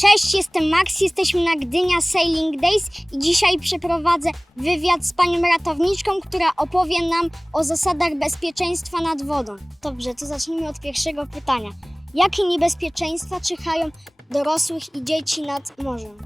Cześć, jestem Max, jesteśmy na Gdynia Sailing Days i dzisiaj przeprowadzę wywiad z panią ratowniczką, która opowie nam o zasadach bezpieczeństwa nad wodą. Dobrze, to zacznijmy od pierwszego pytania. Jakie niebezpieczeństwa czyhają dorosłych i dzieci nad morzem?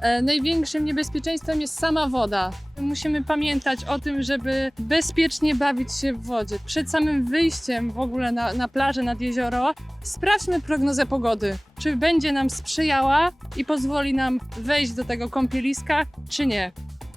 E, Największym niebezpieczeństwem jest sama woda. Musimy pamiętać o tym, żeby bezpiecznie bawić się w wodzie. Przed samym wyjściem w ogóle na, na plażę, nad jezioro, sprawdźmy prognozę pogody. Czy będzie nam sprzyjała i pozwoli nam wejść do tego kąpieliska, czy nie.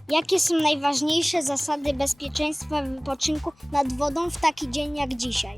Jakie są najważniejsze zasady bezpieczeństwa wypoczynku nad wodą w taki dzień jak dzisiaj?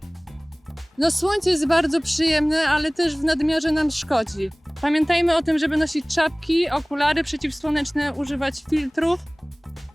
No słońce jest bardzo przyjemne, ale też w nadmiarze nam szkodzi. Pamiętajmy o tym, żeby nosić czapki, okulary przeciwsłoneczne, używać filtrów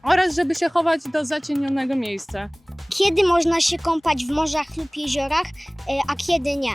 oraz żeby się chować do zacienionego miejsca. Kiedy można się kąpać w morzach lub jeziorach, e, a kiedy nie?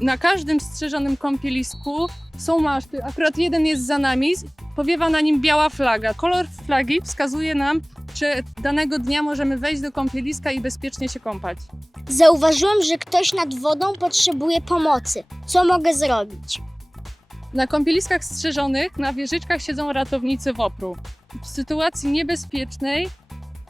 Na każdym strzeżonym kąpielisku są maszty. Akurat jeden jest za nami, powiewa na nim biała flaga. Kolor flagi wskazuje nam, czy danego dnia możemy wejść do kąpieliska i bezpiecznie się kąpać. Zauważyłem, że ktoś nad wodą potrzebuje pomocy. Co mogę zrobić? Na kąpieliskach strzeżonych na wieżyczkach siedzą ratownicy WOPR-u. W sytuacji niebezpiecznej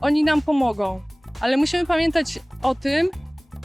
oni nam pomogą, ale musimy pamiętać o tym,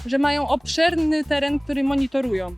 że mają obszerny teren, który monitorują.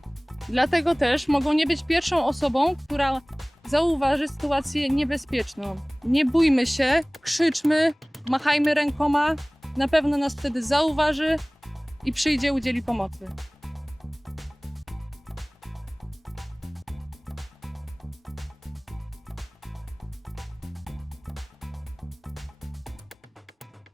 Dlatego też mogą nie być pierwszą osobą, która zauważy sytuację niebezpieczną. Nie bójmy się, krzyczmy, machajmy rękoma, na pewno nas wtedy zauważy i przyjdzie, udzieli pomocy.